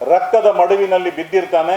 ರಕ್ತದ ಮಡುವಿನಲ್ಲಿ ಬಿದ್ದಿರ್ತಾನೆ.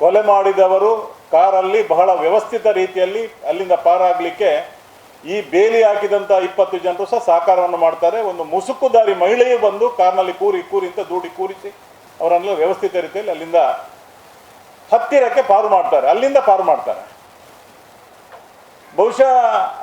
ಕೊಲೆ ಮಾಡಿದವರು ಕಾರಲ್ಲಿ ಬಹಳ ವ್ಯವಸ್ಥಿತ ರೀತಿಯಲ್ಲಿ ಅಲ್ಲಿಂದ ಪಾರಾಗಲಿಕ್ಕೆ ಈ ಬೇಲಿ ಹಾಕಿದಂಥ ಇಪ್ಪತ್ತು ಜನರು ಸಹ ಸಹಕಾರವನ್ನು ಮಾಡ್ತಾರೆ. ಒಂದು ಮುಸುಕುದಾರಿ ಮಹಿಳೆಯು ಬಂದು ಕಾರ್ನಲ್ಲಿ ಕೂರಿ ಕೂರಿ ಅಂತ ದೂಡಿ ಕೂರಿಸಿ ಅವರನ್ನೆಲ್ಲ ವ್ಯವಸ್ಥಿತ ರೀತಿಯಲ್ಲಿ ಅಲ್ಲಿಂದ ಹತ್ತಿರಕ್ಕೆ ಪಾರು ಮಾಡ್ತಾರೆ. ಅಲ್ಲಿಂದ ಪಾರು ಮಾಡ್ತಾರೆ. ಬಹುಶಃ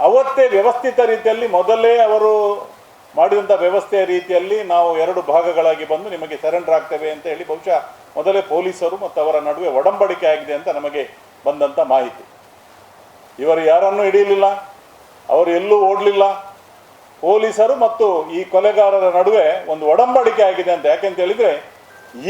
ಅವತ್ತೇ ವ್ಯವಸ್ಥಿತ ರೀತಿಯಲ್ಲಿ ಮೊದಲೇ ಅವರು ಮಾಡಿದಂಥ ವ್ಯವಸ್ಥೆಯ ರೀತಿಯಲ್ಲಿ ನಾವು ಎರಡು ಭಾಗಗಳಾಗಿ ಬಂದು ನಿಮಗೆ ಸರೆಂಡರ್ ಆಗ್ತೇವೆ ಅಂತ ಹೇಳಿ ಬಹುಶಃ ಮೊದಲೇ ಪೊಲೀಸರು ಮತ್ತು ಅವರ ನಡುವೆ ಒಡಂಬಡಿಕೆ ಆಗಿದೆ ಅಂತ ನಮಗೆ ಬಂದಂಥ ಮಾಹಿತಿ. ಇವರು ಯಾರನ್ನು ಹಿಡಿಯಲಿಲ್ಲ, ಅವರು ಎಲ್ಲೂ ಓಡಲಿಲ್ಲ. ಪೊಲೀಸರು ಮತ್ತು ಈ ಕೊಲೆಗಾರರ ನಡುವೆ ಒಂದು ಒಡಂಬಡಿಕೆ ಆಗಿದೆ ಅಂತ ಯಾಕೆಂತ ಹೇಳಿದ್ರೆ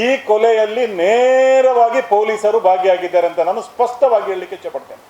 ಈ ಕೊಲೆಯಲ್ಲಿ ನೇರವಾಗಿ ಪೊಲೀಸರು ಭಾಗಿಯಾಗಿದ್ದಾರೆ ಅಂತ ನಾನು ಸ್ಪಷ್ಟವಾಗಿ ಹೇಳಲಿಕ್ಕೆ ಇಚ್ಛಪಡ್ತೇನೆ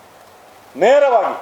ನೇರವಾಗಿ.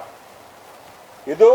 ಇದು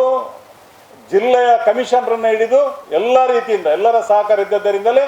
ಜಿಲ್ಲೆಯ ಕಮಿಷನರನ್ನು ಹಿಡಿದು ಎಲ್ಲ ರೀತಿಯಿಂದ, ಎಲ್ಲರ ಸಹಕಾರ ಇದ್ದದ್ದರಿಂದಲೇ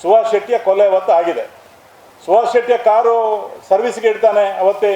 ಸುಭಾಷ್ ಶೆಟ್ಟಿಯ ಕೊಲೆ ಅವತ್ತು ಆಗಿದೆ. ಸುಭಾಷ್ ಶೆಟ್ಟಿಯ ಕಾರು ಸರ್ವಿಸ್ಗೆ ಇಡ್ತಾನೆ, ಅವತ್ತೇ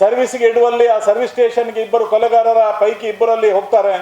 ಸರ್ವಿಸ್ಗೆ ಇಡುವಲ್ಲಿ ಆ ಸರ್ವಿಸ್ ಸ್ಟೇಷನ್ಗೆ ಇಬ್ಬರು ಕೊಲೆಗಾರರ ಪೈಕಿ ಇಬ್ಬರಲ್ಲಿ ಹೋಗ್ತಾರೆ.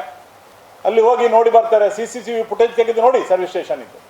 ಅಲ್ಲಿ ಹೋಗಿ ನೋಡಿ ಬರ್ತಾರೆ, C C T V footage ತೆಗೆದು ನೋಡಿ ಸರ್ವಿಸ್ ಸ್ಟೇಷನ್ ಇತ್ತು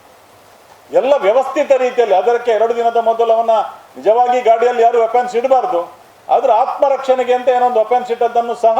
ಎಲ್ಲ ವ್ಯವಸ್ಥಿತ ರೀತಿಯಲ್ಲಿ, ಅದಕ್ಕೆ ಎರಡು ದಿನದ ಮೊದಲು ಅವನ ನಿಜವಾಗಿ ಗಾಡಿಯಲ್ಲಿ ಯಾರು ವೆಪನ್ಸ್ ಇಡಬಾರ್ದು, ಆದ್ರೆ ಆತ್ಮರಕ್ಷಣೆಗೆ ಅಂತ ಏನೊಂದು ವೆಪನ್ಸ್ ಇಟ್ಟದ್ದನ್ನು ಸಹ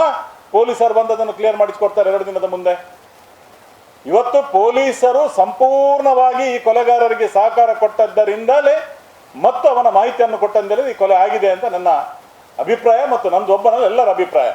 ಪೊಲೀಸರು ಬಂದು ಅದನ್ನು ಕ್ಲಿಯರ್ ಮಾಡಿಸ್ಕೊಡ್ತಾರೆ ಎರಡು ದಿನದ ಮುಂದೆ. ಇವತ್ತು ಪೊಲೀಸರು ಸಂಪೂರ್ಣವಾಗಿ ಈ ಕೊಲೆಗಾರರಿಗೆ ಸಹಕಾರ ಕೊಟ್ಟದ್ದರಿಂದಲೇ ಮತ್ತು ಅವನ ಮಾಹಿತಿಯನ್ನು ಕೊಟ್ಟಂದಲೇ ಈ ಕೊಲೆ ಆಗಿದೆ ಅಂತ ನನ್ನ ಅಭಿಪ್ರಾಯ ಮತ್ತು ನಂದು ಒಬ್ಬನಲ್ಲ, ಎಲ್ಲರ ಅಭಿಪ್ರಾಯ.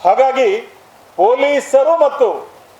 ಹಾಗಾಗಿ ಪೊಲೀಸರು ಮತ್ತು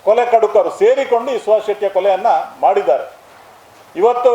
ಕೊಲೆ ಕಡುಕರು ಸೇರಿಕೊಂಡು ಈ ಸುಭಾಷ್ ಶೆಟ್ಟಿಯ ಕೊಲೆಯನ್ನ ಮಾಡಿದ್ದಾರೆ. ಇವತ್ತು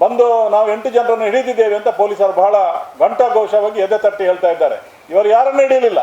ಬಂದು ನಾವು ಎಂಟು ಜನರನ್ನು ಹಿಡಿದಿದ್ದೇವೆ ಅಂತ ಪೊಲೀಸರು ಬಹಳ ಘಂಟಾಘೋಷವಾಗಿ ಎದೆ ತಟ್ಟಿ ಹೇಳ್ತಾ ಇದ್ದಾರೆ. ಇವರು ಯಾರನ್ನು ಹಿಡಿಯಲಿಲ್ಲ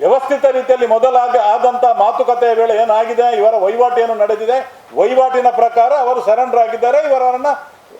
ವ್ಯವಸ್ಥಿತ ರೀತಿಯಲ್ಲಿ ಮೊದಲಾಗ ಆದಂತ ಮಾತುಕತೆಯ ವೇಳೆ ಏನಾಗಿದೆ, ಇವರ ವಹಿವಾಟು ಏನು ನಡೆದಿದೆ, ವಹಿವಾಟಿನ ಪ್ರಕಾರ ಅವರು ಸರೆಂಡರ್ ಆಗಿದ್ದಾರೆ, ಇವರನ್ನ,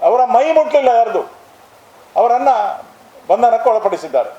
ಅವರ ಮೈ ಮುಟ್ಟಲಿಲ್ಲ ಯಾರ್ದು, ಅವರನ್ನ ಬಂಧನಕ್ಕೆ ಒಳಪಡಿಸಿದ್ದಾರೆ.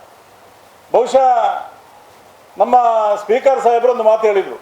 ಬಹುಶಃ ನಮ್ಮ ಸ್ಪೀಕರ್ ಸಾಹೇಬರು ಒಂದು ಮಾತು ಹೇಳಿದರು.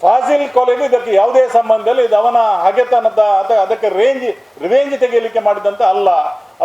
ಫಾಸಿಲ್ ಕಾಲೇಜು ಇದಕ್ಕೆ ಯಾವುದೇ ಸಂಬಂಧ ಇಲ್ಲ ಇದು ಅವನ ಹಗೆತನದ, ಅಥವಾ ಅದಕ್ಕೆ ರೇಂಜ್ ರಿವೇಂಜ್ ತೆಗೆಯಲಿಕ್ಕೆ ಮಾಡಿದಂತ ಅಲ್ಲ,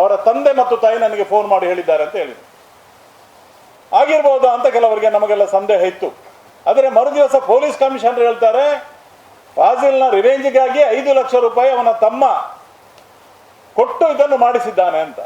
ಅವರ ತಂದೆ ಮತ್ತು ತಾಯಿ ನನಗೆ ಫೋನ್ ಮಾಡಿ ಹೇಳಿದ್ದಾರೆ ಅಂತ ಹೇಳಿದರು. ಆಗಿರ್ಬೋದಾ ಅಂತ ಕೆಲವರಿಗೆ ನಮಗೆಲ್ಲ ಸಂದೇಹ ಇತ್ತು. ಆದರೆ ಮರುದಿವಸ ಪೊಲೀಸ್ ಕಮಿಷನರ್ ಹೇಳ್ತಾರೆ, ಫಾಜಿಲ್ನ ರಿವೇಂಜ್ಗಾಗಿ ಐದು ಲಕ್ಷ ರೂಪಾಯಿ ಅವನ ತಮ್ಮ ಕೊಟ್ಟು ಇದನ್ನು ಮಾಡಿಸಿದ್ದಾನೆ ಅಂತ.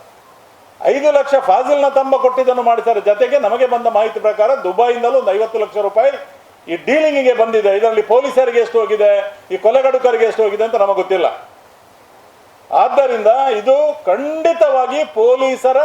ಐದು ಲಕ್ಷ ಫಾಜಿಲ್ನ ತಮ್ಮ ಕೊಟ್ಟಿದ್ದನ್ನು ಮಾಡಿದ್ದಾರೆ ಜೊತೆಗೆ ನಮಗೆ ಬಂದ ಮಾಹಿತಿ ಪ್ರಕಾರ ದುಬೈಯಿಂದಲೂ ಒಂದು ಐವತ್ತು ಲಕ್ಷ ರೂಪಾಯಿ ಈ ಡೀಲಿಂಗಿಗೆ ಬಂದಿದೆ. ಇದರಲ್ಲಿ ಪೊಲೀಸರಿಗೆ ಎಷ್ಟು ಹೋಗಿದೆ, ಈ ಕೊಲೆಗಡುಕರಿಗೆ ಎಷ್ಟು ಹೋಗಿದೆ ಅಂತ ನಮಗೆ ಗೊತ್ತಿಲ್ಲ. ಆದ್ದರಿಂದ ಇದು ಖಂಡಿತವಾಗಿ ಪೊಲೀಸರ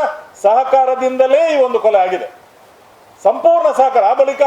ಸಹಕಾರದಿಂದಲೇ ಈ ಒಂದು ಕೊಲೆ ಆಗಿದೆ. ಸಂಪೂರ್ಣ ಸಹಕಾರ ಆ ಬಳಿಕ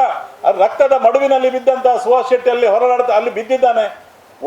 ರಕ್ತದ ಮಡುವಿನಲ್ಲಿ ಬಿದ್ದಂತಹ ಸುಭಾಷ್ ಶೆಟ್ಟಿ ಅಲ್ಲಿ ಹೊರಡಾಡ್ತಾ ಅಲ್ಲಿ ಬಿದ್ದಿದ್ದಾನೆ.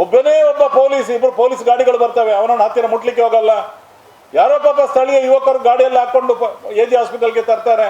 ಒಬ್ಬನೇ ಒಬ್ಬ ಪೊಲೀಸ್ ಇಬ್ಬರು ಪೊಲೀಸ್ ಗಾಡಿಗಳು ಬರ್ತವೆ. ಅವನನ್ನು ಹತ್ತಿರ ಮುಟ್ಲಿಕ್ಕೆ ಹೋಗಲ್ಲ. ಯಾರೋ ಪಾಪ ಸ್ಥಳೀಯ ಯುವಕರು ಗಾಡಿಯಲ್ಲಿ ಹಾಕೊಂಡು ಎ ಜಿ ಹಾಸ್ಪಿಟಲ್ಗೆ ತರ್ತಾರೆ.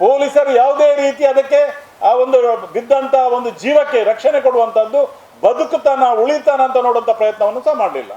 ಪೊಲೀಸರು ಯಾವುದೇ ರೀತಿ ಅದಕ್ಕೆ ಆ ಒಂದು ಬಿದ್ದಂತ ಒಂದು ಜೀವಕ್ಕೆ ರಕ್ಷಣೆ ಕೊಡುವಂತದ್ದು ಬದುಕುತ್ತಾನ ಉಳಿತಾನ ಅಂತ ನೋಡುವಂತ ಪ್ರಯತ್ನವನ್ನು ಸಹ ಮಾಡಲಿಲ್ಲ.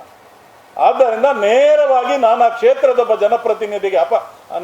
ಆದ್ದರಿಂದ ನೇರವಾಗಿ ನಾನು ಆ ಕ್ಷೇತ್ರದ ಒಬ್ಬ ಜನಪ್ರತಿನಿಧಿಗೆ ಅಪ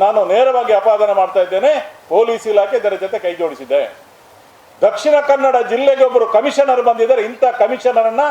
ನಾನು ನೇರವಾಗಿ ಅಪಾದನೆ ಮಾಡ್ತಾ ಇದ್ದೇನೆ, ಪೊಲೀಸ್ ಇಲಾಖೆ ಇದರ ಜೊತೆ ಕೈ ಜೋಡಿಸಿದೆ. ದಕ್ಷಿಣ ಕನ್ನಡ ಜಿಲ್ಲೆಗೆ ಒಬ್ಬರು ಕಮಿಷನರ್ ಬಂದಿದ್ದಾರೆ, ಇಂಥ ಕಮಿಷನರನ್ನ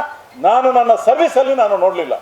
ನಾನು ನನ್ನ ಸರ್ವಿಸ್ ಅಲ್ಲಿ ನಾನು ನೋಡಲಿಲ್ಲ.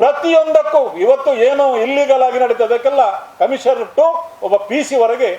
ಪ್ರತಿಯೊಂದಕ್ಕೂ ಇವತ್ತು ಏನು ಇಲ್ಲಿಗಲ್ ಆಗಿ ನಡೀತಾ ಅದಕ್ಕೆಲ್ಲ ಕಮಿಷನರ್ ಟು ಒಬ್ಬ ಪಿ ಸಿ ವರೆಗೆ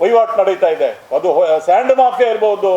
ವಹಿವಾಟು ನಡೀತಾ ಇದೆ. ಅದು ಸ್ಯಾಂಡ್ ಮಾಫಿಯಾ ಇರ್ಬೋದು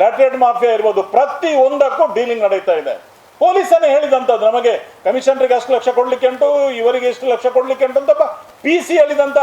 ಲ್ಯಾಟ್ರೇಟ್ ಮಾಫಿಯಾ ಇರ್ಬೋದು ಪ್ರತಿ ಒಂದಕ್ಕೂ ಡೀಲಿಂಗ್ ನಡೀತಾ ಇದೆ. ಪೊಲೀಸನೇ ಹೇಳಿದಂಥದ್ದು. ನಮಗೆ ಕಮಿಷನರಿಗೆ ಅಷ್ಟು ಲಕ್ಷ ಕೊಡ್ಲಿಕ್ಕೆ ಉಂಟು, ಇವರಿಗೆ ಎಷ್ಟು ಲಕ್ಷ ಕೊಡ್ಲಿಕ್ಕೆ ಉಂಟು ಅಂತ ಪಿ ಸಿ ಹೇಳಿದಂಥ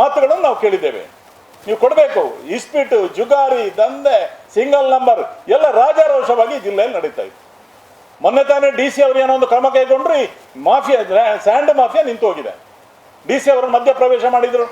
ಮಾತುಗಳನ್ನು ನಾವು ಕೇಳಿದ್ದೇವೆ. ನೀವು ಕೊಡಬೇಕು. ಇಸ್ಪಿಟು, ಜುಗಾರಿ, ದಂಧೆ, ಸಿಂಗಲ್ ನಂಬರ್ ಎಲ್ಲ ರಾಜಾರೋಷವಾಗಿ ಜಿಲ್ಲೆಯಲ್ಲಿ ನಡೀತಾ ಇತ್ತು. ಮೊನ್ನೆ ತಾನೇ ಡಿ ಸಿ ಅವರು ಏನೋ ಒಂದು ಕ್ರಮ ಕೈಗೊಂಡ್ರಿ, ಮಾಫಿಯಾ ಸ್ಯಾಂಡ್ ಮಾಫಿಯಾ ನಿಂತು ಹೋಗಿದೆ ಡಿ ಸಿ ಅವರು ಮಧ್ಯ ಪ್ರವೇಶ ಮಾಡಿದ್ರು.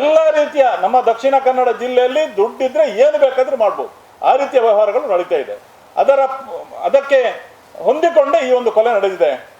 ಎಲ್ಲ ರೀತಿಯ ನಮ್ಮ ದಕ್ಷಿಣ ಕನ್ನಡ ಜಿಲ್ಲೆಯಲ್ಲಿ ದುಡ್ಡಿದ್ರೆ ಏನು ಬೇಕಾದರೂ ಮಾಡ್ಬೋದು. ಆ ರೀತಿಯ ವ್ಯವಹಾರಗಳು ನಡೀತಾ ಇದೆ. ಅದರ, ಅದಕ್ಕೆ ಹೊಂದಿಕೊಂಡೇ ಈ ಒಂದು ಕೊಲೆ ನಡೆದಿದೆ.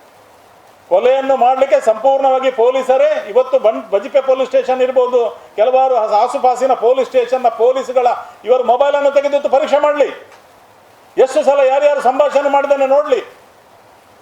ಕೊಲೆಯನ್ನು ಮಾಡಲಿಕ್ಕೆ ಸಂಪೂರ್ಣವಾಗಿ ಪೊಲೀಸರೇ, ಇವತ್ತು ಬನ್, ಬಜಿಪೆ ಪೊಲೀಸ್ ಸ್ಟೇಷನ್ ಇರ್ಬೋದು, ಕೆಲವಾರು ಆಸುಪಾಸಿನ ಪೊಲೀಸ್ ಸ್ಟೇಷನ್ನ ಪೊಲೀಸ್ಗಳ ಇವರು ಮೊಬೈಲನ್ನು ತೆಗೆದಿತ್ತು ಪರೀಕ್ಷೆ ಮಾಡಲಿ. ಎಷ್ಟು ಸಲ ಯಾರ್ಯಾರು ಸಂಭಾಷಣೆ ಮಾಡಿದ್ದಾನೆ ನೋಡ್ಲಿ.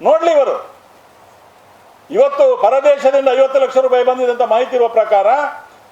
ನೋಡ್ಲಿ ಇವರು. ಇವತ್ತು ಪರದೇಶದಿಂದ ಐವತ್ತು ಲಕ್ಷ ರೂಪಾಯಿ ಬಂದಿದೆ ಮಾಹಿತಿ ಇರುವ ಪ್ರಕಾರ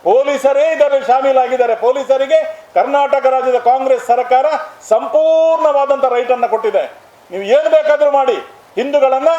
ಪೊಲೀಸರೇ ಇದರಲ್ಲಿ ಶಾಮೀಲಾಗಿದ್ದಾರೆ. ಪೊಲೀಸರಿಗೆ ಕರ್ನಾಟಕ ರಾಜ್ಯದ ಕಾಂಗ್ರೆಸ್ ಸರ್ಕಾರ ಸಂಪೂರ್ಣವಾದಂಥ ರೈಟ್ ಅನ್ನ ಕೊಟ್ಟಿದೆ. ನೀವು ಏನು ಬೇಕಾದರೂ ಮಾಡಿ. ಹಿಂದೂಗಳನ್ನ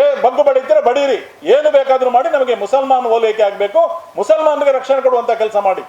ಏ ಬಗ್ಗು ಬಡೀತೀರ, ಬಡೀರಿ. ಏನು ಬೇಕಾದರೂ ಮಾಡಿ, ನಮಗೆ ಮುಸಲ್ಮಾನ್ ಓಲೈಕೆ ಆಗಬೇಕು. ಮುಸಲ್ಮಾನ್ಗೆ ರಕ್ಷಣೆ ಕೊಡುವಂತ ಕೆಲಸ ಮಾಡಿ.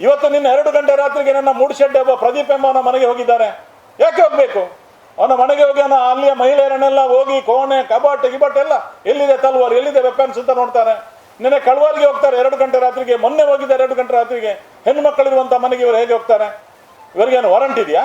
ಇವತ್ತು ನಿನ್ನ ಎರಡು ಗಂಟೆ ರಾತ್ರಿಗೆ ನನ್ನ ಶೆಡ್ ಒಬ್ಬ ಪ್ರದೀಪ್ ಎಂಬವನ ಮನೆಗೆ ಹೋಗಿದ್ದಾರೆ ಯಾಕೆ ಹೋಗ್ಬೇಕು? ಅವನ ಮನೆಗೆ ಹೋಗಿ ಅವನ ಅಲ್ಲಿಯ ಮಹಿಳೆಯರನ್ನೆಲ್ಲ ಹೋಗಿ ಕೋಣೆ, ಕಬಾಟ್, ಗಿಬಾಟ್ ಎಲ್ಲ ಎಲ್ಲಿದೆ ತಲ್ವಾರ್, ಎಲ್ಲಿದೆ ವೆಪನ್ಸ್ ಅಂತ ನೋಡ್ತಾರೆ. ನಿನ್ನೆ ಕಳವಾರಿಗೆ ಹೋಗ್ತಾರೆ ಎರಡು ಗಂಟೆ ರಾತ್ರಿಗೆ, ಮೊನ್ನೆ ಹೋಗಿದ್ದಾರೆ ಎರಡು ಗಂಟೆ ರಾತ್ರಿಗೆ. ಹೆಣ್ಣು ಮಕ್ಕಳಿರುವಂಥ ಮನೆಗೆ ಇವರು ಹೇಗೆ ಹೋಗ್ತಾರೆ? ಇವರಿಗೇನು ವಾರಂಟ್ ಇದೆಯಾ?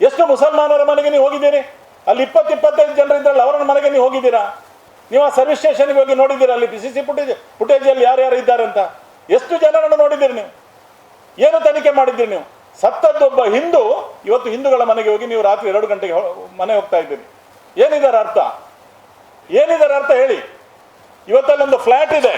ಎಷ್ಟು ಮುಸಲ್ಮಾನರ ಮನೆಗೆ ನೀವು ಹೋಗಿದ್ದೀರಿ? ಅಲ್ಲಿ ಇಪ್ಪತ್ತು ಇಪ್ಪತ್ತೈದು ಜನರು ಇದ್ರಲ್ಲ, ಅವರನ್ನ ಮನೆಗೆ ನೀವು ಹೋಗಿದ್ದೀರಾ? ನೀವು ಆ ಸರ್ವಿಸ್ ಸ್ಟೇಷನ್ಗೆ ಹೋಗಿ ನೋಡಿದ್ದೀರಾ ಅಲ್ಲಿ ಸಿ ಸಿ ಫುಟೇಜ್ ಫುಟೇಜಲ್ಲಿ ಯಾರ್ಯಾರು ಇದ್ದಾರೆ ಅಂತ? ಎಷ್ಟು ಜನರನ್ನು ನೋಡಿದ್ದೀರಿ ನೀವು? ಏನು ತನಿಖೆ ಮಾಡಿದ್ದೀರಿ ನೀವು? ಸತ್ತದ್ದೊಬ್ಬ ಹಿಂದೂ, ಇವತ್ತು ಹಿಂದೂಗಳ ಮನೆಗೆ ಹೋಗಿ ನೀವು ರಾತ್ರಿ ಎರಡು ಗಂಟೆಗೆ ಮನೆ ಹೋಗ್ತಾ ಇದ್ದೀರಿ. ಏನಿದರ ಅರ್ಥ? ಏನಿದರ ಅರ್ಥ ಹೇಳಿ. ಇವತ್ತಲ್ಲೊಂದು ಫ್ಲಾಟ್ ಇದೆ.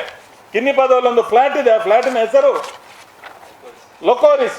ಕಿನ್ನಿಪಾದವಲ್ಲೊಂದು ಫ್ಲ್ಯಾಟ್ ಇದೆ. ಆ ಫ್ಲಾಟಿನ ಹೆಸರು ಲೊಕೋರಿಸ್.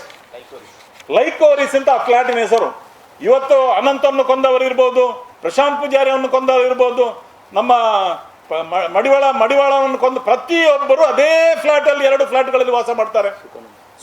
ಲೈಕೋರಿಸ್. ಅಂತ ಆ ಫ್ಲಾಟಿನ ಹೆಸರು. ಇವತ್ತು ಅನಂತನ್ನು ಕೊಂದವರು ಇರ್ಬೋದು, ಪ್ರಶಾಂತ್ ಪೂಜಾರಿಯನ್ನು ಕೊಂದವರು ಇರ್ಬೋದು, ನಮ್ಮ ಮಡಿವಾಳ, ಮಡಿವಾಳವನ್ನು ಕೊಂದು ಪ್ರತಿಯೊಬ್ಬರು ಅದೇ ಫ್ಲಾಟ್ ಅಲ್ಲಿ ಎರಡು ಫ್ಲಾಟ್ಗಳಲ್ಲಿ ವಾಸ ಮಾಡ್ತಾರೆ.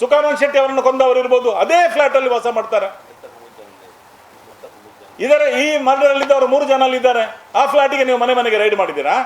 ಸುಖಾನಂದ್ ಶೆಟ್ಟಿ ಅವರನ್ನು ಕೊಂದವರು ಇರ್ಬೋದು, ಅದೇ ಫ್ಲಾಟ್ ಅಲ್ಲಿ ವಾಸ ಮಾಡ್ತಾರೆ. ಇದರ ಈ ಮರ್ಡರಲ್ಲಿದ್ದವರು ಮೂರು ಜನ ಅಲ್ಲಿದ್ದಾರೆ ಆ ಫ್ಲಾಟಿಗೆ ನೀವು ಮನೆ ಮನೆಗೆ ರೈಡ್ ಮಾಡಿದ್ದೀರಾ?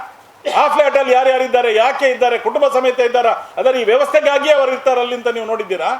ಆ ಫ್ಲಾಟ್ ಅಲ್ಲಿ ಯಾರ್ಯಾರಿದ್ದಾರೆ ಯಾಕೆ ಇದ್ದಾರೆ, ಕುಟುಂಬ ಸಮೇತ ಇದ್ದಾರಾ? ಅದರ ಈ ವ್ಯವಸ್ಥೆಗಾಗಿ ಅವರು ಇರ್ತಾರೆ ಅಲ್ಲಿ ಅಂತ ನೀವು ನೋಡಿದ್ದೀರಾ?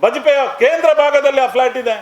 ಬಜಪೆಯ ಕೇಂದ್ರ ಭಾಗದಲ್ಲಿ ಆ ಫ್ಲಾಟ್ ಇದೆ.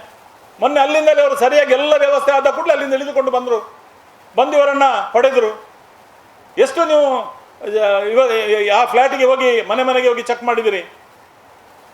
ಮೊನ್ನೆ ಅಲ್ಲಿಂದಲೇ ಅವರು ಸರಿಯಾಗಿ ಎಲ್ಲ ವ್ಯವಸ್ಥೆ ಆದ ಕೂಡಲೇ ಅಲ್ಲಿಂದ ಇಳಿದುಕೊಂಡು ಬಂದರು. ಬಂದು ಇವರನ್ನು ಹೊಡೆದರು ಎಷ್ಟು ನೀವು ಇವ, ಆ ಫ್ಲ್ಯಾಟಿಗೆ ಹೋಗಿ, ಮನೆ ಮನೆಗೆ ಹೋಗಿ ಚೆಕ್ ಮಾಡಿದಿರಿ?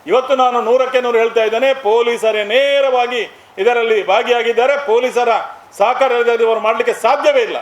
ಇವತ್ತು ನಾನು ನೂರಕ್ಕೆ ನೂರು ಹೇಳ್ತಾ ಇದ್ದೇನೆ, ಪೊಲೀಸರೇ ನೇರವಾಗಿ ಇದರಲ್ಲಿ ಭಾಗಿಯಾಗಿದ್ದಾರೆ. ಪೊಲೀಸರ ಸಹಕಾರ ಇವರು ಮಾಡಲಿಕ್ಕೆ ಸಾಧ್ಯವೇ ಇಲ್ಲ.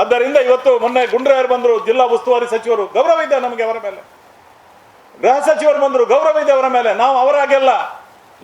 ಆದ್ದರಿಂದ ಇವತ್ತು ಮೊನ್ನೆ ಗುಂಡ್ರಾಯರು ಬಂದರು, ಜಿಲ್ಲಾ ಉಸ್ತುವಾರಿ ಸಚಿವರು. ಗೌರವ ಇದೆ ನಮಗೆ ಅವರ ಮೇಲೆ. ಗೃಹ ಸಚಿವರು ಬಂದರು, ಗೌರವ ಇದೆ ಅವರ ಮೇಲೆ. ನಾವು ಅವರಾಗೆಲ್ಲ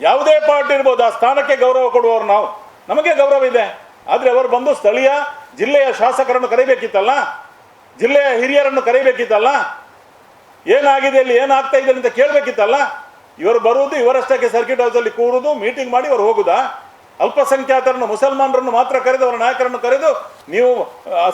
ಯಾವುದೇ ಪಾರ್ಟಿ ಇರ್ಬೋದು, ಆ ಸ್ಥಾನಕ್ಕೆ ಗೌರವ ಕೊಡುವವರು ನಾವು. ನಮಗೆ ಗೌರವ ಇದೆ. ಆದರೆ ಅವರು ಬಂದು ಸ್ಥಳೀಯ ಜಿಲ್ಲೆಯ ಶಾಸಕರನ್ನು ಕರೀಬೇಕಿತ್ತಲ್ಲ? ಜಿಲ್ಲೆಯ ಹಿರಿಯರನ್ನು ಕರೀಬೇಕಿತ್ತಲ್ಲ? ಏನಾಗಿದೆ ಇಲ್ಲಿ, ಏನಾಗ್ತಾ ಇದೆ ಅಂತ ಕೇಳಬೇಕಿತ್ತಲ್ಲ? ಇವರು ಬರುವುದು, ಇವರಷ್ಟಕ್ಕೆ ಸರ್ಕಿಟ್ ಹೌಸಲ್ಲಿ ಕೂರುದು ಮೀಟಿಂಗ್ ಮಾಡಿ ಇವರು ಹೋಗುದಾ? ಅಲ್ಪಸಂಖ್ಯಾತರನ್ನು, ಮುಸಲ್ಮಾನರನ್ನು ಮಾತ್ರ ಕರೆದು, ಅವರ ನಾಯಕರನ್ನು ಕರೆದು, ನೀವು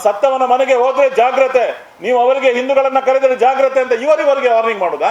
ಸತ್ತವನ ಮನೆಗೆ ಹೋದ್ರೆ ಜಾಗ್ರತೆ. ನೀವು ಅವರಿಗೆ ಹಿಂದೂಗಳನ್ನು ಕರೆದರೆ ಜಾಗ್ರತೆ ಅಂತ ಇವರಿವರಿಗೆ ವಾರ್ನಿಂಗ್ ಮಾಡುದಾ?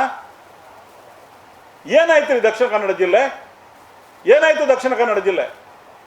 ಏನಾಯ್ತು ರೀ ದಕ್ಷಿಣ ಕನ್ನಡ ಜಿಲ್ಲೆ? ಏನಾಯ್ತು ದಕ್ಷಿಣ ಕನ್ನಡ ಜಿಲ್ಲೆ?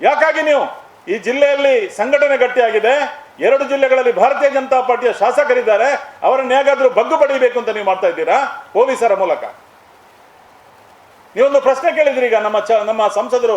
ಯಾಕಾಗಿ ನೀವು? ಈ ಜಿಲ್ಲೆಯಲ್ಲಿ ಸಂಘಟನೆ ಗಟ್ಟಿಯಾಗಿದೆ. ಎರಡು ಜಿಲ್ಲೆಗಳಲ್ಲಿ ಭಾರತೀಯ ಜನತಾ ಪಾರ್ಟಿಯ ಶಾಸಕರಿದ್ದಾರೆ. ಅವರನ್ನ ಹೇಗಾದ್ರೂ ಬಗ್ಗು ಪಡೆಯಬೇಕು ಅಂತ ನೀವು ಮಾಡ್ತಾ ಇದ್ದೀರಾ? ಪೊಲೀಸರ ಮೂಲಕ. ನೀವೊಂದು ಪ್ರಶ್ನೆ ಕೇಳಿದ್ರಿ ಈಗ ನಮ್ಮ ಚ, ನಮ್ಮ ಸಂಸದರು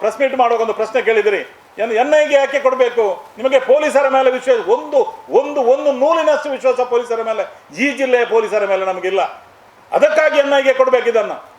ಪ್ರೆಸ್ ಮೀಟ್ ಮಾಡುವಾಗ ಒಂದು ಪ್ರಶ್ನೆ ಕೇಳಿದಿರಿ. ಏನು ಎನ್ ಐಗೆ ಯಾಕೆ ಕೊಡಬೇಕು? ನಿಮಗೆ ಪೊಲೀಸರ ಮೇಲೆ ವಿಶ್ವಾಸ, ಒಂದು ಒಂದು ಒಂದು ನೂಲಿನಷ್ಟು ವಿಶ್ವಾಸ ಪೊಲೀಸರ ಮೇಲೆ, ಈ ಜಿಲ್ಲೆಯ ಪೊಲೀಸರ ಮೇಲೆ ನಮಗಿಲ್ಲ. ಅದಕ್ಕಾಗಿ ಎನ್ ಐಗೆ ಕೊಡಬೇಕು ಇದನ್ನು.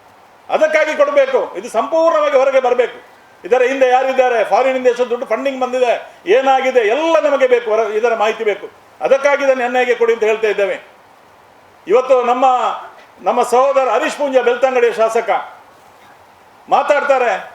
ಅದಕ್ಕಾಗಿ ಕೊಡಬೇಕು. ಇದು ಸಂಪೂರ್ಣವಾಗಿ ಹೊರಗೆ ಬರಬೇಕು. ಇದರ ಹಿಂದೆ ಯಾರಿದ್ದಾರೆ? ಫಾರಿನ್ ದೇಶದ ದುಡ್ಡು ಫಂಡಿಂಗ್ ಬಂದಿದೆ. ಏನಾಗಿದೆ? ಎಲ್ಲ ನಮಗೆ ಬೇಕು. ಇದರ ಮಾಹಿತಿ ಬೇಕು. ಅದಕ್ಕಾಗಿ ಇದನ್ನು ಎನ್ ಐಗೆ ಕೊಡಿ ಅಂತ ಹೇಳ್ತಾ ಇದ್ದೇವೆ. ಇವತ್ತು ನಮ್ಮ ನಮ್ಮ ಸಹೋದರ ಹರೀಶ್ ಪೂಂಜ ಬೆಳ್ತಂಗಡಿಯ ಶಾಸಕ ಮಾತಾಡ್ತಾರೆ.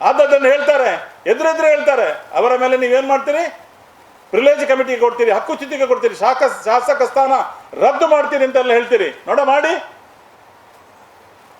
ಆದದ್ದನ್ನು ಹೇಳ್ತಾರೆ. ಎದುರೆದ್ರೆ ಹೇಳ್ತಾರೆ. ಅವರ ಮೇಲೆ ನೀವೇನು ಮಾಡ್ತೀರಿ? ಪ್ರಿಲೇಜ್ ಕಮಿಟಿಗೆ ಕೊಡ್ತೀರಿ ಹಕ್ಕು ಕೊಡ್ತೀರಿ, ಶಾಖ ಶಾಸಕ ಸ್ಥಾನ ರದ್ದು ಮಾಡ್ತೀರಿ ಅಂತೆಲ್ಲ ಹೇಳ್ತೀರಿ. ನೋಡ, ಮಾಡಿ.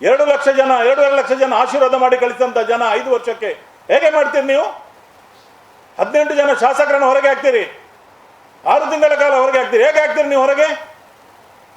ಎರಡು ಲಕ್ಷ ಜನ, ಎರಡೂವರೆ ಲಕ್ಷ ಜನ ಆಶೀರ್ವಾದ ಮಾಡಿ ಕಳಿಸಿದಂಥ ಜನ ಐದು ವರ್ಷಕ್ಕೆ. ಹೇಗೆ ಮಾಡ್ತೀರಿ ನೀವು? ಹದಿನೆಂಟು ಜನ ಶಾಸಕರನ್ನು ಹೊರಗೆ ಹಾಕ್ತೀರಿ. ಆರು ತಿಂಗಳ ಕಾಲ ಹೊರಗೆ ಹಾಕ್ತೀರಿ. ಹೇಗೆ ಹಾಕ್ತೀರಿ ನೀವು ಹೊರಗೆ?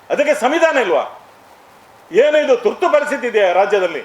ಅದಕ್ಕೆ ಸಂವಿಧಾನ ಇಲ್ವಾ? ಏನು ಇದು ತುರ್ತು ಪರಿಸ್ಥಿತಿ ಇದೆಯಾ ರಾಜ್ಯದಲ್ಲಿ?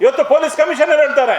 ಇವತ್ತು ಪೊಲೀಸ್ ಕಮಿಷನರ್ ಹೇಳ್ತಾರೆ,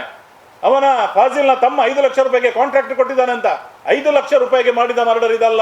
ಅವನ ಫಾಜಿಲ್ನ ತಮ್ಮ ಐದು ಲಕ್ಷ ರೂಪಾಯಿಗೆ ಕಾಂಟ್ರಾಕ್ಟ್ ಕೊಟ್ಟಿದ್ದಾನೆ ಅಂತ. ಐದು ಲಕ್ಷ ರೂಪಾಯಿಗೆ ಮಾಡಿದ ಮರ್ಡರ್ ಇದಲ್ಲ.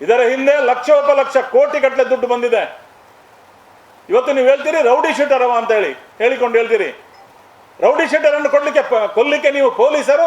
ಇದರ ಹಿಂದೆ ಲಕ್ಷೋಪಲಕ್ಷ ಕೋಟಿ ಗಟ್ಟಲೆ ದುಡ್ಡು ಬಂದಿದೆ. ಇವತ್ತು ನೀವು ಹೇಳ್ತೀರಿ ರೌಡಿ ಶೀಟರ್ ಅವ ಅಂತ ಹೇಳಿ, ಹೇಳಿಕೊಂಡು ಹೇಳ್ತೀರಿ. ರೌಡಿ ಶೀಟರ್ ಅನ್ನು ಕೊಡ್ಲಿಕ್ಕೆ ಕೊಲ್ಲಿಕ್ಕೆ ನೀವು ಪೊಲೀಸರು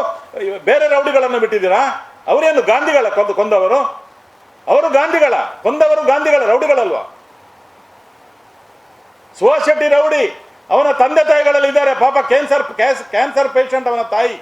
ಬೇರೆ ರೌಡಿಗಳನ್ನು ಬಿಟ್ಟಿದ್ದೀರಾ? ಅವರೇನು ಗಾಂಧಿಗಳ ಕೊಂದು, ಕೊಂದವರು? ಅವರು ಗಾಂಧಿಗಳ, ಕೊಂದವರು ಗಾಂಧಿಗಳ ರೌಡಿಗಳಲ್ವಾ? ಸುಭಾಷ್ ಶೆಟ್ಟಿ ರೌಡಿ, ಅವನ ತಂದೆ ತಾಯಿಗಳಲ್ಲಿ ಇದ್ದಾರೆ, ಪಾಪ ಕ್ಯಾನ್ಸರ್ ಕ್ಯಾನ್ಸರ್ ಪೇಷಂಟ್ ಅವನ ತಾಯಿ.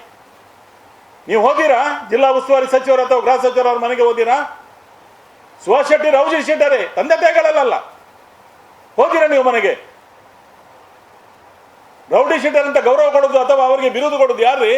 ನೀವು ಹೋಗಿರಾ ಜಿಲ್ಲಾ ಉಸ್ತುವಾರಿ ಸಚಿವರು ಅಥವಾ ಗೃಹ ಸಚಿವರು ಅವ್ರ ಮನೆಗೆ ಹೋದಿರಾ? ಸುಭಾಷ್ ಶೆಟ್ಟಿ ರೌಡಿ ಶೆಟ್ಟರೇ ತಂದೆ ತಾಯಿಗಳಲ್ಲ ಹೋಗಿರ ನೀವು ಮನೆಗೆ. ರೌಡಿ ಶೀಟರ್ ಅಂತ ಗೌರವ ಕೊಡೋದು ಅಥವಾ ಅವರಿಗೆ ಬಿರುದು ಕೊಡೋದು ಯಾರ್ರಿ?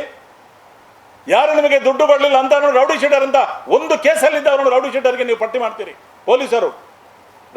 ಯಾರು ನಿಮಗೆ ದುಡ್ಡು ಕೊಡಲಿಲ್ಲ ಅಂತ ರೌಡಿ ಶೀಟರ್ ಅಂತ ಒಂದು ಕೇಸಲ್ಲಿದ್ದ ಅವನು ರೌಡಿ ಶೀಟರ್ಗೆ ನೀವು ಪಟ್ಟಿ ಮಾಡ್ತೀರಿ. ಪೊಲೀಸರು.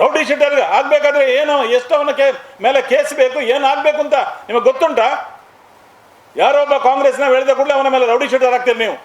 ರೌಡಿ ಶೀಟರ್ ಆಗ್ಬೇಕಾದ್ರೆ ಏನು ಎಷ್ಟು ಅವನ ಕೇ ಮೇಲೆ ಕೇಸ್ ಬೇಕು, ಏನು ಆಗ್ಬೇಕು ಅಂತ ನಿಮಗೆ ಗೊತ್ತುಂಟಾ? ಯಾರೋ ಒಬ್ಬ ಕಾಂಗ್ರೆಸ್ನ ಹೇಳಿದ ಕೂಡಲೇ ಅವನ ಮೇಲೆ ರೌಡಿ ಶೀಟರ್ ಆಗ್ತೀರಿ ನೀವು.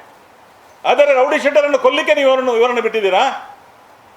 ಆದರೆ ರೌಡಿ ಶೀಟರನ್ನು ಕೊಲ್ಲಿಕ್ಕೆ ನೀವು ಇವರನ್ನು ಇವರನ್ನು ಬಿಟ್ಟಿದ್ದೀರಾ?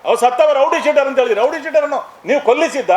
ಅವ್ರು ಸತ್ತವ ರೌಡಿ ಶೀಟರ್ ಅಂತ ಹೇಳಿದ್ರು. ರೌಡಿ ಶೀಟರನ್ನು ನೀವು ಕೊಲ್ಲಿಸಿದ್ದ?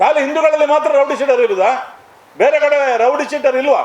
ಖಾಲಿ ಹಿಂದೂಗಳಲ್ಲಿ ಮಾತ್ರ ರೌಡಿ ಶೀಟರ್ ಇರುವುದಾ? ಬೇರೆ ಕಡೆ ರೌಡಿ ಶೀಟರ್ ಇಲ್ವಾ?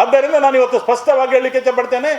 ಆದ್ದರಿಂದ ನಾನು ಇವತ್ತು ಸ್ಪಷ್ಟವಾಗಿ ಹೇಳಲಿಕ್ಕೆ ಇಚ್ಛಪಡ್ತೇನೆ,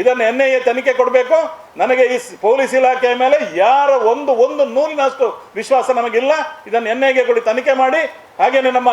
ಇದನ್ನು ಎನ್ ಐ ಎ ತನಿಖೆ ಕೊಡಬೇಕು. ನನಗೆ ಈ ಪೊಲೀಸ್ ಇಲಾಖೆಯ ಮೇಲೆ ಯಾರ ಒಂದು ಒಂದು ನೂರಿನಷ್ಟು ವಿಶ್ವಾಸ ನಮಗಿಲ್ಲ. ಇದನ್ನು ಎನ್ ಐಗೆ ಕೊಡಿ ತನಿಖೆ ಮಾಡಿ. ಹಾಗೇನೆ ನಮ್ಮ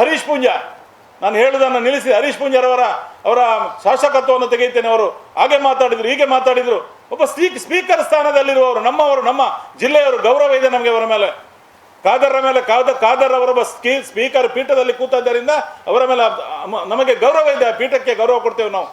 ಹರೀಶ್ ಪೂಂಜಾ. ನಾನು ಹೇಳುದನ್ನು ನಿಲ್ಲಿಸಿ ಹರೀಶ್ ಪುಂಜರವರ ಅವರ ಶಾಸಕತ್ವವನ್ನು ತೆಗೆಯುತ್ತೇನೆ ಅವರು. ಹಾಗೆ ಮಾತಾಡಿದ್ರು, ಹೀಗೆ ಮಾತಾಡಿದ್ರು. ಒಬ್ಬ ಸ್ಪೀಕ್ ಸ್ಪೀಕರ್ ಸ್ಥಾನದಲ್ಲಿರುವವರು, ನಮ್ಮವರು, ನಮ್ಮ ಜಿಲ್ಲೆಯವರು ಗೌರವ ಇದೆ ನಮಗೆ ಅವರ ಮೇಲೆ. ಕಾದರ ಮೇಲೆ ಕಾದ ಖಾದರ್ ಅವರೊಬ್ಬ ಸ್ಕೀ, ಸ್ಪೀಕರ್ ಪೀಠದಲ್ಲಿ ಕೂತದ್ದರಿಂದ ಅವರ ಮೇಲೆ ನಮಗೆ ಗೌರವ ಇದೆ ಪೀಠಕ್ಕೆ ಗೌರವ ಕೊಡ್ತೇವೆ ನಾವು.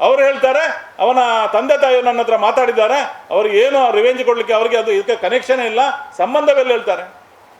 ಅವರು ಹೇಳ್ತಾರೆ, ಅವನ ತಂದೆ ತಾಯಿ ನನ್ನ ಹತ್ರ ಮಾತಾಡಿದ್ದಾರೆ, ಅವ್ರಿಗೆ ಏನು ರಿವೆಂಜ್ ಕೊಡ್ಲಿಕ್ಕೆ ಅವರಿಗೆ ಅದು ಇದಕ್ಕೆ ಕನೆಕ್ಷನ್ ಇಲ್ಲ ಸಂಬಂಧವೆಲ್ಲ ಹೇಳ್ತಾರೆ.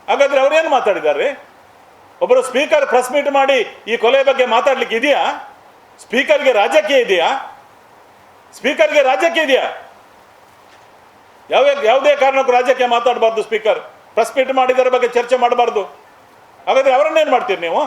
ಹಾಗಾದ್ರೆ ಅವ್ರು ಏನು ಮಾತಾಡಿದ್ದಾರೆ? ಒಬ್ಬರು ಸ್ಪೀಕರ್ ಪ್ರೆಸ್ ಮೀಟ್ ಮಾಡಿ ಈ ಕೊಲೆ ಬಗ್ಗೆ ಮಾತಾಡ್ಲಿಕ್ಕೆ ಇದೆಯಾ? ಸ್ಪೀಕರ್ಗೆ ರಾಜಕೀಯ ಇದೆಯಾ? ಸ್ಪೀಕರ್ಗೆ ರಾಜಕೀಯ ಇದೆಯಾ? ಯಾವ ಯಾವುದೇ ಕಾರಣಕ್ಕೂ ರಾಜಕೀಯ ಮಾತಾಡಬಾರ್ದು ಸ್ಪೀಕರ್. ಪ್ರೆಸ್ ಮೀಟ್ ಮಾಡಿದರ ಬಗ್ಗೆ ಚರ್ಚೆ ಮಾಡಬಾರ್ದು. ಹಾಗಾದ್ರೆ ಅವರನ್ನೇನು ಮಾಡ್ತೀರಿ ನೀವು?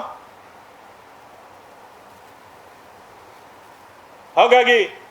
ಹಾಗಾಗಿ